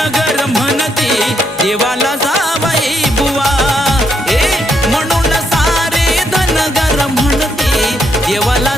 नगर म्हणते देवाला जावाई बुवा. ए म्हणून सारे धनगर म्हणते देवाला